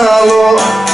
Oh,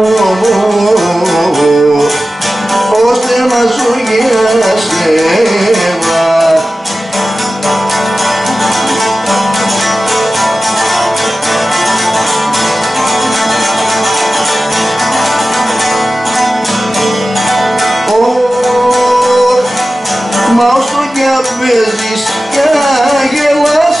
τραπέζης και να γελάς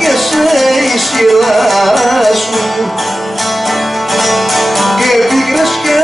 και σε η σκελά σου. Και πίκρες και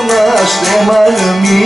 είμαστε μαγμοί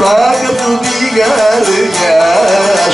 πάγα του την καρδιά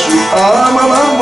σου άμα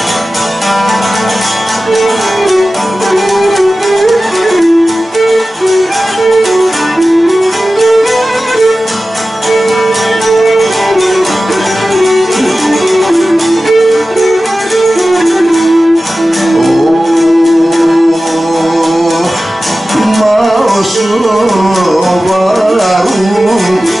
Ooh.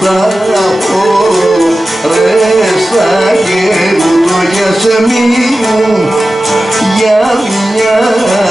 θα πω ρε και καιρού για σε για μια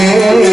Yeah.